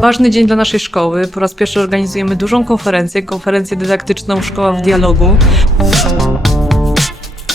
Ważny dzień dla naszej szkoły. Po raz pierwszy organizujemy dużą konferencję, konferencję dydaktyczną Szkoła w Dialogu.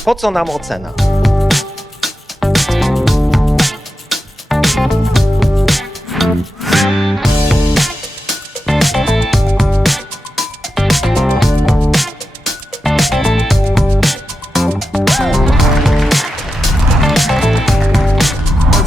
Po co nam ocena?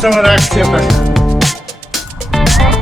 Cała reakcja taka.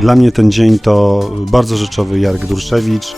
Dla mnie ten dzień to bardzo rzeczowy Jarek Durszewicz,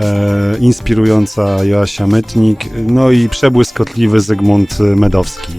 e, inspirująca Joasia Mytnik, no i przebłyskotliwy Zygmunt Medowski.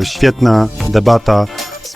E, świetna debata,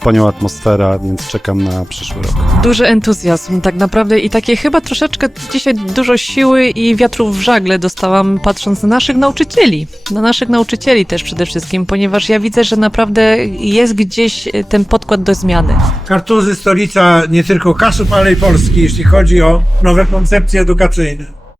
wspaniała atmosfera, więc czekam na przyszły rok. Duży entuzjazm tak naprawdę i takie chyba troszeczkę dzisiaj dużo siły i wiatru w żagle dostałam patrząc na naszych nauczycieli. Na naszych nauczycieli też przede wszystkim, ponieważ ja widzę, że naprawdę jest gdzieś e, ten podkład do zmiany. Kartuzy stolica nie tylko Kaszub, ale i Polski, jeśli chodzi o nowe koncepcje edukacyjne.